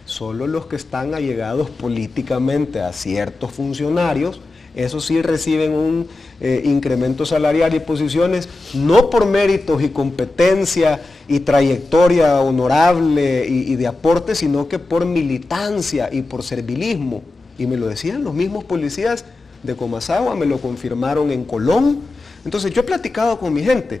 solo los que están allegados políticamente a ciertos funcionarios eso sí reciben un eh, incremento salarial y posiciones, no por méritos y competencia y trayectoria honorable y, de aporte, sino que por militancia y por servilismo. Y me lo decían los mismos policías de Comasagua, me lo confirmaron en Colón. Entonces yo he platicado con mi gente,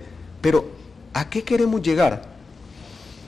pero ¿a qué queremos llegar?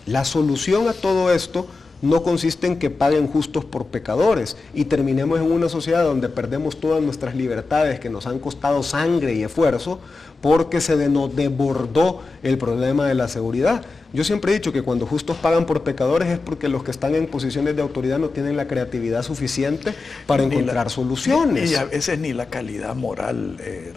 La solución a todo esto no consiste en que paguen justos por pecadores y terminemos en una sociedad donde perdemos todas nuestras libertades que nos han costado sangre y esfuerzo porque se nos desbordó el problema de la seguridad. Yo siempre he dicho que cuando justos pagan por pecadores es porque los que están en posiciones de autoridad no tienen la creatividad suficiente para encontrar soluciones. Y a veces ni la calidad moral, eh,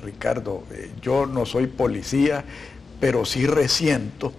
Ricardo. Eh, yo no soy policía, pero sí resiento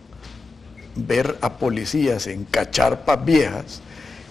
ver a policías en cacharpas viejas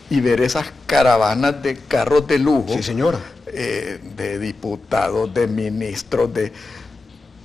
y ver esas caravanas de carros de lujo. Sí, señora. Eh, de diputados, de ministros, de...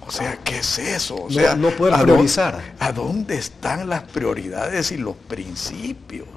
O sea, ¿qué es eso? O sea, no, puede priorizar. ¿A dónde están las prioridades y los principios?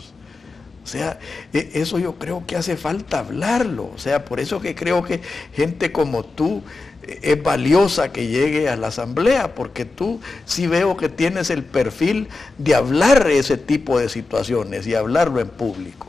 O sea, e, eso yo creo que hace falta hablarlo. O sea, por eso que creo que gente como tú es valiosa que llegue a la asamblea, porque tú sí veo que tienes el perfil de hablar ese tipo de situaciones y hablarlo en público.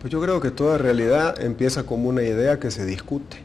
Pues yo creo que toda realidad empieza como una idea que se discute.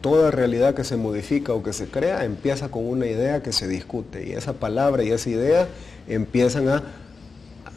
Toda realidad que se modifica o que se crea empieza con una idea que se discute. Y esa palabra y esa idea empiezan a...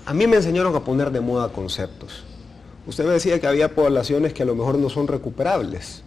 A mí me enseñaron a poner de moda conceptos. Usted me decía que había poblaciones que a lo mejor no son recuperables.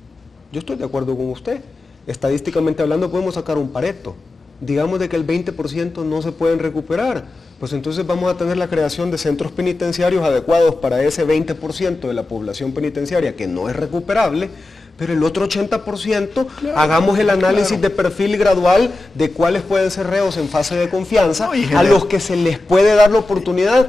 Yo estoy de acuerdo con usted. Estadísticamente hablando podemos sacar un pareto. Digamos de que el 20% no se pueden recuperar. Pues entonces vamos a tener la creación de centros penitenciarios adecuados para ese 20% de la población penitenciaria que no es recuperable, pero el otro 80% hagamos el análisis de perfil gradual de cuáles pueden ser reos en fase de confianza, a los que se les puede dar la oportunidad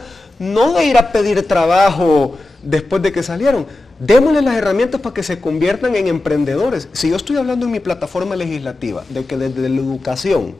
no de ir a pedir trabajo después de que salieron, Démosle las herramientas para que se conviertan en emprendedores. Si yo estoy hablando en mi plataforma legislativa de que desde la educación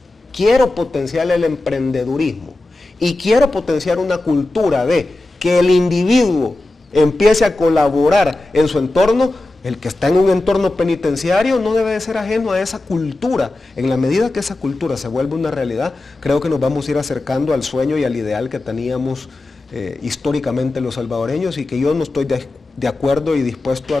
quiero potenciar el emprendedurismo y quiero potenciar una cultura de que el individuo empiece a colaborar en su entorno, el que está en un entorno penitenciario no debe de ser ajeno a esa cultura. En la medida que esa cultura se vuelve una realidad, creo que nos vamos a ir acercando al sueño y al ideal que teníamos eh, históricamente los salvadoreños y que yo no estoy de, acuerdo y dispuesto a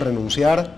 renunciar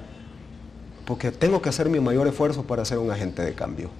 porque tengo que hacer mi mayor esfuerzo para ser un agente de cambio.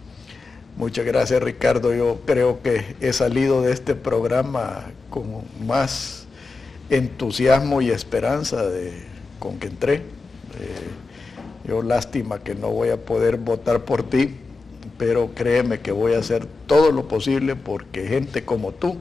Muchas gracias Ricardo. Yo creo que he salido de este programa con más entusiasmo y esperanza de, con que entré. Eh, yo lástima que no voy a poder votar por ti, pero créeme que voy a hacer todo lo posible porque gente como tú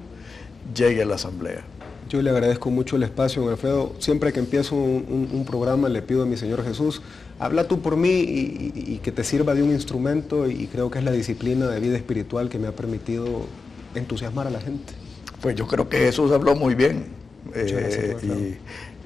llegue a la asamblea. Yo le agradezco mucho el espacio, Alfredo. Siempre que empiezo un, programa le pido a mi Señor Jesús, habla tú por mí y, que te sirva de un instrumento y creo que es la disciplina de vida espiritual que me ha permitido entusiasmar a la gente. Pues yo creo que Jesús habló muy bien. Eh,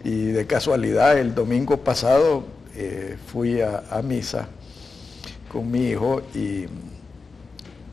y, de casualidad, el domingo pasado eh, fui a, a misa con mi hijo y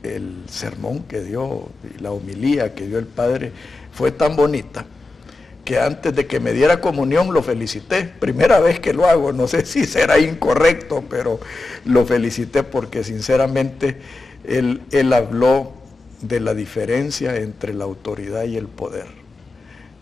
el sermón que dio, la homilía que dio el Padre, fue tan bonita que antes de que me diera comunión lo felicité. Primera vez que lo hago, no sé si será incorrecto, pero lo felicité porque sinceramente él, él habló de la diferencia entre la autoridad y el poder.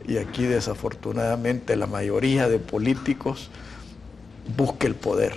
Y aquí desafortunadamente la mayoría de políticos busca el poder,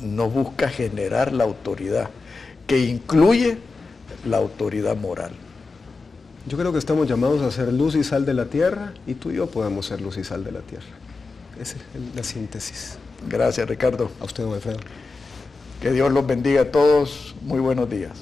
no busca generar la autoridad, que incluye la autoridad moral. Yo creo que estamos llamados a ser luz y sal de la tierra y tú y yo podemos ser luz y sal de la tierra. Esa es la síntesis. Gracias, Ricardo. A usted, don Alfredo. Que Dios los bendiga a todos. Muy buenos días.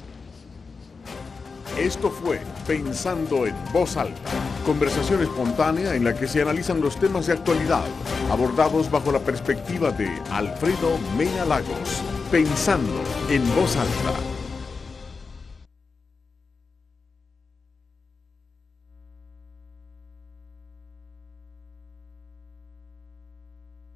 Esto fue Pensando en Voz Alta, conversación espontánea en la que se analizan los temas de actualidad, abordados bajo la perspectiva de Alfredo Mena Lagos. Pensando en Voz Alta.